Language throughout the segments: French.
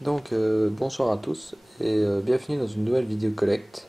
Donc euh, bonsoir à tous et euh, bienvenue dans une nouvelle vidéo collecte.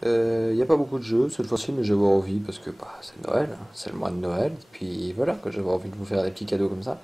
Il euh, n'y a pas beaucoup de jeux cette fois-ci mais j'avais envie parce que bah, c'est Noël, hein, c'est le mois de Noël et puis voilà que j'avais envie de vous faire des petits cadeaux comme ça.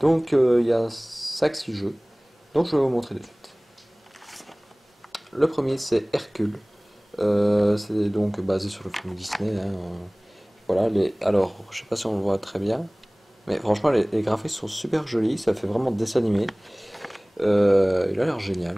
Donc il y a 5-6 jeux, donc je vais vous montrer de suite. Le premier c'est Hercule, c'est donc basé sur le film Disney. Hein, voilà, les... alors je sais pas si on le voit très bien, mais franchement les, les graphismes sont super jolis, ça fait vraiment dessin animé. Euh, il a l'air génial.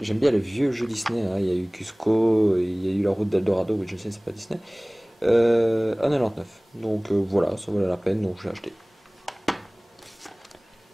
J'aime bien les vieux jeux Disney. Hein. Il y a eu Cusco, il y a eu La Route d'Eldorado, oui, je sais, c'est pas Disney. Euh, 1,99. Donc euh, voilà, ça valait la peine, donc j'ai acheté.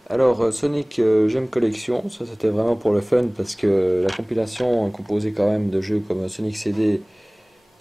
Alors euh, Sonic Gem Collection, ça c'était vraiment pour le fun parce que la compilation composée quand même de jeux comme Sonic CD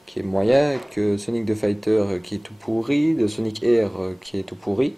qui est moyen, que Sonic the Fighter qui est tout pourri, de Sonic Air qui est tout pourri.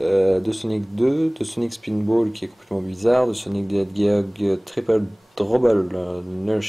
Euh, de Sonic 2, de Sonic Spinball qui est complètement bizarre, de Sonic the Hedgehog Triple Drobble euh,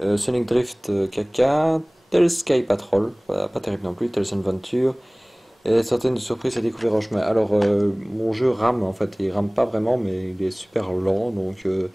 euh, Sonic Drift Caca, Tell Sky Patrol, pas, terrible non plus, Tales Adventure, et certaines surprises à découvrir en chemin. Alors, mon jeu rame en fait, il rame pas vraiment, mais il est super lent, donc je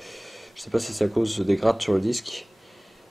sais pas si c'est à cause des grattes sur le disque.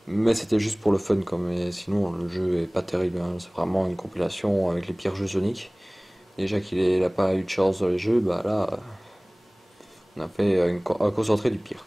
Mais c'était juste pour le fun, comme sinon le jeu est pas terrible. Hein. C'est vraiment une compilation avec les pires jeux Sonic. Déjà qu'il n'a pas eu de chance dans les jeux, bah là, on a fait un concentré du pire.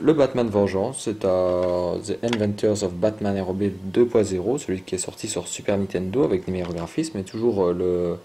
Le Batman Vengeance, c'est à The Inventors of Batman ROB 2.0, celui qui est sorti sur Super Nintendo avec des meilleurs graphismes, et toujours euh, le,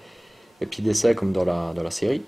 le petit dessin comme dans la, dans la série.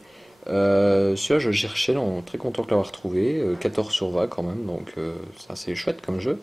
Euh, celui-là, je cherchais, donc très content de l'avoir trouvé. 14 euh, sur 20 quand même, donc euh, c'est assez chouette comme jeu.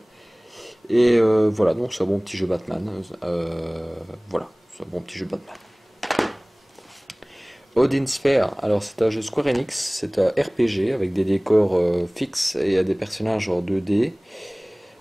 Et voilà, donc c'est un bon petit jeu Batman. voilà un bon petit jeu Batman. Odin Sphere, alors c'est un jeu Square Enix, c'est un RPG avec des décors euh, fixes et des personnages en 2D.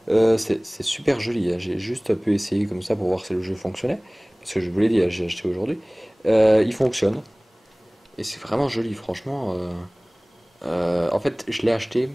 Euh, c'est super joli, hein. j'ai juste un peu essayé comme ça pour voir si le jeu fonctionnait, parce que je vous l'ai dit, hein, j'ai acheté aujourd'hui. Euh, il fonctionne, et c'est vraiment joli, franchement. En fait, je l'ai acheté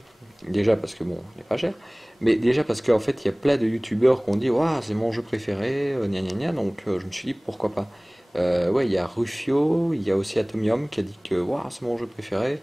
déjà parce que bon, il n'est pas cher, mais déjà parce qu'en fait, il y a plein de youtubeurs qui ont dit Waouh, c'est mon jeu préféré, euh, gna gna gna. Donc euh, je me suis dit pourquoi pas. Euh, ouais, il y a Rufio, il y a aussi Atomium qui a dit que Waouh, c'est mon jeu préféré,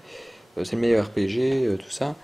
c'est le meilleur RPG, tout ça.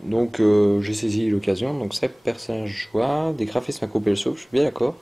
Donc j'ai saisi l'occasion. Donc 7 personnages joie, des graphismes à couper le souffle, je suis bien d'accord.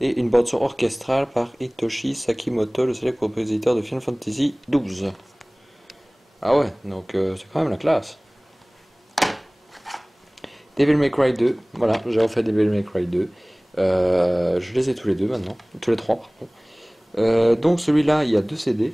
Et une bande son orchestrale par Hitoshi Sakimoto, le célèbre compositeur de Final Fantasy XII. Ah ouais, donc c'est quand même la classe. Devil May Cry 2, voilà, j'ai refait Devil May Cry 2. Euh, je les ai tous les deux maintenant, tous les trois, pardon. Euh, donc celui-là, il y a deux CD.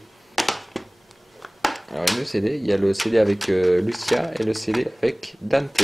Alors, il y a deux CD. Il y a le CD avec euh, Lucia et le CD avec Dante.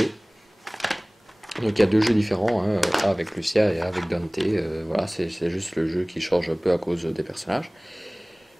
Donc il y a deux jeux différents, hein, avec Lucia et avec Dante. voilà, c'est juste le jeu qui change un peu à cause des personnages.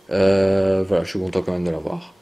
Voilà, je suis content quand même de l'avoir.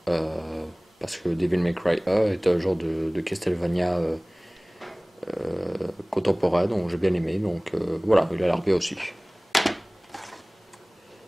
parce que Devil May Cry 1 est un genre de, Castlevania euh, contemporain, donc j'ai bien aimé, donc euh, voilà, il a l'air bien aussi.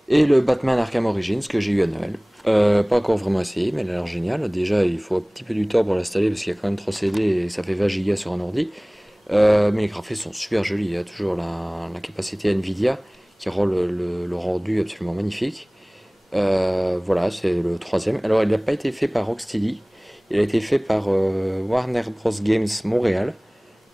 Et le Batman Arkham Origins que j'ai eu à Noël. Euh, pas encore vraiment essayé, mais il a l'air génial. Déjà, il faut un petit peu du temps pour l'installer parce qu'il y a quand même 3 CD et ça fait 20 Go sur un ordi. mais les graphismes sont super jolis. Il y a toujours la, capacité Nvidia qui rend le, rendu absolument magnifique. Voilà, c'est le troisième. Alors, il n'a pas été fait par Rocksteady. Il a été fait par Warner Bros. Games Montréal.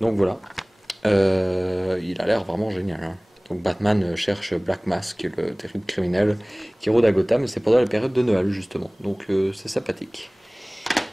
Donc voilà, euh, il a l'air vraiment génial. Hein. Donc Batman euh, cherche Black Mask, le terrible criminel qui rôde à Gotham, c'est pendant la période de Noël justement. Donc euh, c'est sympathique.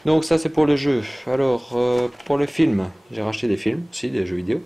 Donc ça c'est pour le jeu. Alors pour le film, j'ai racheté des films aussi, des jeux vidéo,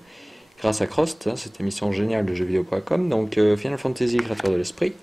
grâce à Crost, hein, cette émission géniale de jeuxvideo.com. Donc Final Fantasy, créateur de l'esprit.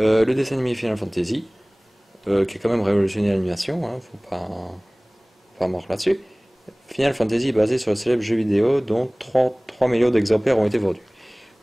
Le dessin animé Final Fantasy, qui est quand même révolutionné l'animation, hein, faut pas, pas mordre là-dessus. Final Fantasy basé sur le célèbre jeu vidéo dont 3, millions d'exemplaires ont été vendus.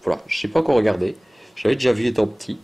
Voilà, je n'ai pas encore regardé, j'avais déjà vu étant petit,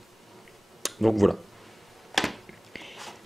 donc voilà.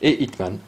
Et Hitman,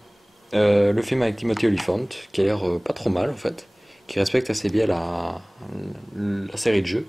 euh, le film avec Timothy Olyphant, qui a l'air euh, pas trop mal en fait, qui respecte assez bien la, la série de jeux.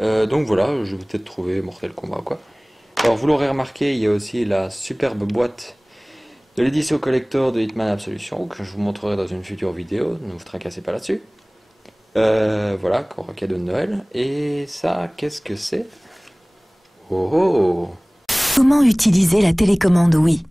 Euh, donc voilà, je vais peut-être trouver Mortal Kombat quoi. Alors vous l'aurez remarqué, il y a aussi la superbe boîte de l'édition collector de Hitman Absolution, que je vous montrerai dans une future vidéo, ne vous tracassez pas là-dessus. Euh, voilà, qu'on cadeau de Noël. Et ça, qu'est-ce que c'est? Oh, oh, oh Comment utiliser la télécommande Oui.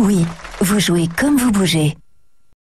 Oui, vous jouez comme vous bougez.